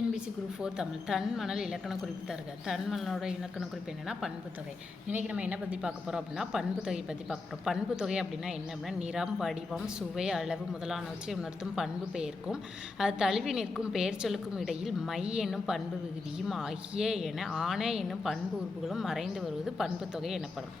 NBC group four Tamil. தன் மணல் இலக்கண குறிப்பு தருக. தன் மணலோட இலக்கண குறிப்பு என்னென்னா பண்பு தொகை. இன்றைக்கி நம்ம என்ன பற்றி பார்க்க போகிறோம் அப்படின்னா பண்பு தொகை பற்றி பார்க்க போகிறோம் பண்பு தொகை அப்படின்னா என்ன அப்படின்னா நிறம் வடிவம் சுவை அளவு முதலானவற்றை உணர்த்தும் பண்பு பெயர்க்கும். அது தழுவி நிற்கும் பெயர் சொல்லுக்கும் இடையில் மை என்னும் பண்பு விகுதியும் ஆகிய என ஆன என்னும் பண்பு உறுப்புகளும் மறைந்து வருவது பண்பு தொகை எனப்படும்.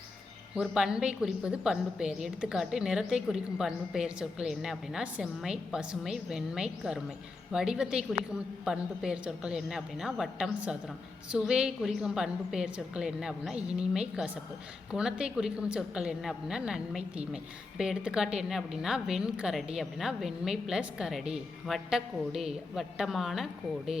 ஒரு பண்பை குறிப்பது பண்பு பெயர். எடுத்துக்காட்டு நிறத்தை குறிக்கும் பண்பு பெயர் சொற்கள் என்ன அப்படின்னா செம்மை பசுமை வெண்மை கருமை. வடிவத்தை குறிக்கும் பண்பு பெயர் சொற்கள் என்ன அப்படின்னா வட்டம் சதுரம். சுவையை குறிக்கும் பண்பு பெயர் சொற்கள் என்ன அப்படின்னா இனிமை கசப்பு. குணத்தை குறிக்கும் சொற்கள் என்ன அப்படின்னா நன்மை தீமை. இப்போ எடுத்துக்காட்டு என்ன அப்படின்னா வெண்கரடி அப்படின்னா வெண்மை ப்ளஸ் கரடி. வட்டக்கோடு வட்டமான கோடு.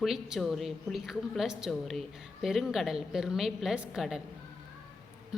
புளிச்சோறு புளிக்கும் ப்ளஸ் சோறு. பெருங்கடல் பெருமை ப்ளஸ் கடல்.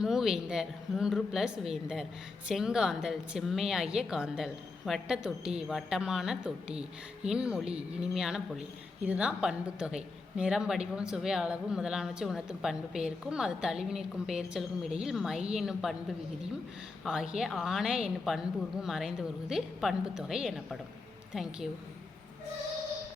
மூவேந்தர் மூன்று ப்ளஸ் வேந்தர் செங்காந்தல் செம்மையாகிய காந்தல் வட்ட தொட்டி வட்டமான தொட்டி இன்மொழி இனிமையான பொழி. இதுதான் பண்பு தொகை. நிறம் வடிவம் சுவை அளவு முதலானவற்றை உணர்த்தும் பண்பு பெயருக்கும் அது தழுவி நிற்கும் பெயர்ச்சலுக்கும் இடையில் மை என்னும் பண்பு விகுதியும் ஆகிய ஆன என்னும் பண்பு மறைந்து வருவது பண்பு தொகை எனப்படும். தேங்க்யூ